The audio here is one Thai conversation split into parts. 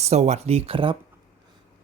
สวัสดีครับ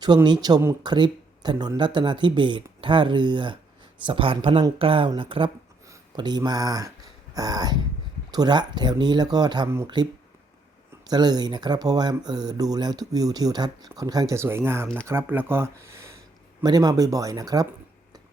ช่วงนี้ชมคลิปถนนรัตนาธิเบศท่าเรือสะพานพระนั่งเกล้านะครับพอดีมาธุระแถวนี้แล้วก็ทำคลิปซะเลยนะครับ เพราะว่าเออดูแล้ววิวทิวทัศน์ค่อนข้างจะสวยงามนะครับ แล้วก็ไม่ได้มาบ่อยๆนะครับ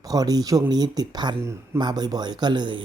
พอดีช่วงนี้ติดพันมาบ่อยๆ ก็เลย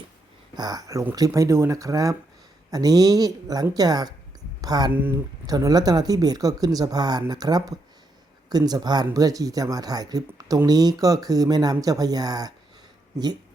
ลงคลิปให้ดูนะครับ อันนี้หลังจาก ผ่านถนนรัตนาธิเบศก็ขึ้นสะพานนะครับ ขึ้นสะพานเพื่อที่จะมาถ่ายคลิป ตรงนี้ก็คือแม่น้ำเจ้าพยา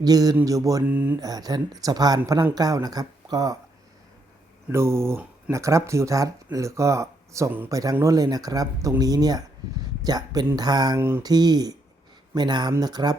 ยืนอยู่บนสะพานพระนั่งเกล้านะครับ ก็ดูนะครับทิวทัศน์หรือก็ส่งไปทางโน้นเลยนะครับ ตรงนี้เนี่ยจะเป็นทางที่แม่น้ำนะครับ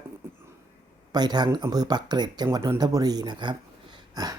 ไปทางอำเภอปักเกร็ดจังหวัดนนทบุรีนะครับ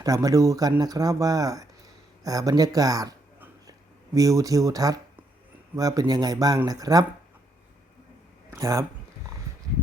เรามาดูกันนะครับว่าบรรยากาศ วิวทิวทัศน์ว่าเป็นยังไงบ้างนะครับครับ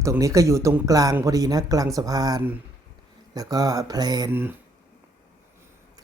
ตรงนี้ก็อยู่ตรงกลางพอดีนะกลางสะพาน แล้วก็แพลน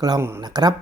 กล้องนะครับ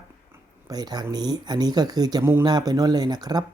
ไปทางนี้อันนี้ก็คือจะมุ่งหน้าไปน้นเลยนะครับ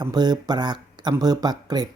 อำเภอปรากอำเภอปักเกร็ด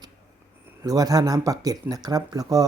หรือว่าท่าน้ำปักเกร็ดนะครับ แล้วก็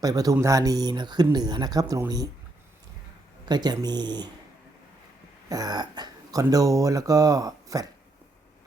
ไปปทุมธานีนะขึ้นเหนือนะครับ ตรงนี้ ก็จะมีอคอนโดแล้วก็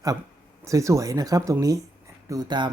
แฟลตอะสวยๆนะครับ ตรงนี้ดูตาม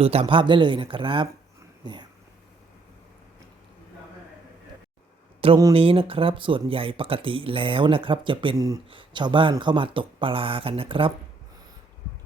ดูตามภาพได้เลยนะครับเนี่ยตรงนี้นะครับส่วนใหญ่ปกติแล้วนะครับ จะเป็นชาวบ้านเข้ามาตกปลากันนะครับ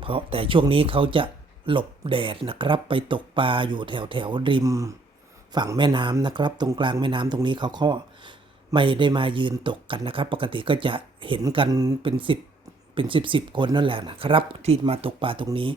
เพราะแต่ช่วงนี้เขาจะหลบแดดนะครับ ไปตกปลาอยู่แถวแถวริมฝั่งแม่น้ำนะครับ ตรงกลางแม่น้ำตรงนี้เขาก็ไม่ได้มายืนตกกันนะครับ ปกติก็จะเห็นกันเป็นสิบ เป็นสิบสิบคนนั่นแหละนะครับ ที่มาตกปลาตรงนี้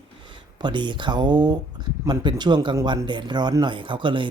พอดีเขามันเป็นช่วงกลางวันแดดร้อนหน่อยเขาก็เลย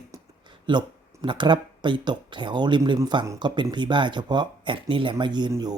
หลบนะครับ ไปตกแถวริมริมฝั่งก็เป็นพีบ้า เฉพาะแอดนี่แหละมายืนอยู่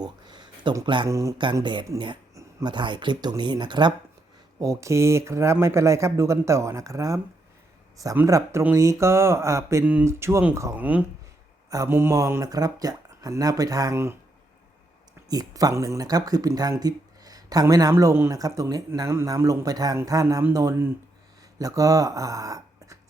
ตรงกลางกลางแดดเนี่ยมาถ่ายคลิปตรงนี้นะครับ โอเคครับไม่เป็นไรครับดูกันต่อนะครับสำหรับตรงนี้ก็เป็นช่วงของอมุมมองนะครับ จะหันหน้าไปทาง อีกฝั่งหนึ่งนะครับ คือเป็นทางทิศทางแม่น้ำลงนะครับ ตรงนี้น้ำน้ำลงไปทางท่าน้ำนนท์แล้วก็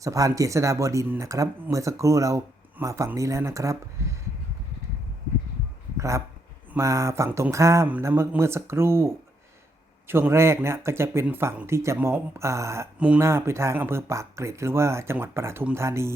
สะพานเจษฎาบดินนะครับ เมื่อสักครู่เรามาฝั่งนี้แล้วนะครับครับ มาฝั่งตรงข้ามนะเมื่อเมื่อสักครู่ช่วงแรกเนี่ยก็จะเป็นฝั่งที่จะมองอมุ่งหน้าไปทางอำเภอปากเกร็ด หรือว่าจังหวัดปทุมธานี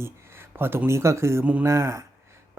พอตรงนี้ก็คือมุ่งหน้า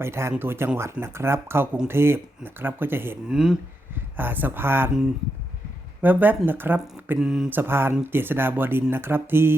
ไปทางตัวจังหวัดนะครับ เข้ากรุงเทพนะครับก็จะเห็นสะพานแวบๆนะครับ เป็นสะพานเจษฎาบดินนะครับที่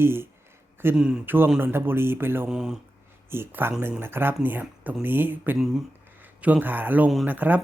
ขึ้นช่วงนนทบุรีไปลงอีกฝั่งหนึ่งนะครับนี่ครับตรงนี้เป็นช่วงขาลงนะครับ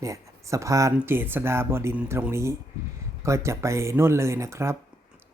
เนี่ยสะพานเจษฎาบดินตรงนี้ ก็จะไปนู่นเลยนะครับ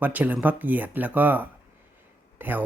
วัดเฉลิมพระเกียรติแล้วก็แถว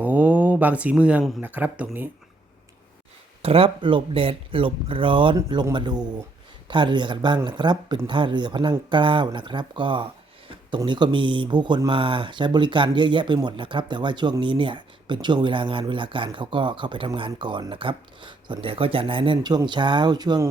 บางสีเมืองนะครับตรงนี้ ครับหลบแดดหลบร้อนลงมาดูท่าเรือกันบ้างนะครับ เป็นท่าเรือพระนั่งเกล้านะครับ ก็ตรงนี้ก็มีผู้คนมาใช้บริการเยอะแยะไปหมดนะครับ แต่ว่าช่วงนี้เนี่ยเป็นช่วงเวลางานเวลาการเขาก็เข้าไปทำงานก่อนนะครับ ส่วนใหญ่ก็จะนาแน่นช่วงเช้าช่วง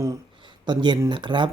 ตอนเย็นนะครับ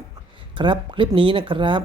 ครับคลิปนี้นะครับ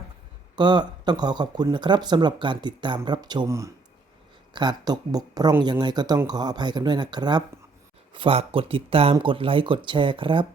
ก็ต้องขอขอบคุณนะครับสำหรับการติดตามรับชม ขาดตกบกพร่องยังไงก็ต้องขออภัยกันด้วยนะครับ ฝากกดติดตามกดไลค์กดแชร์ครับ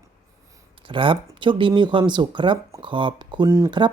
ครับ โชคดีมีความสุขครับ ขอบคุณครับ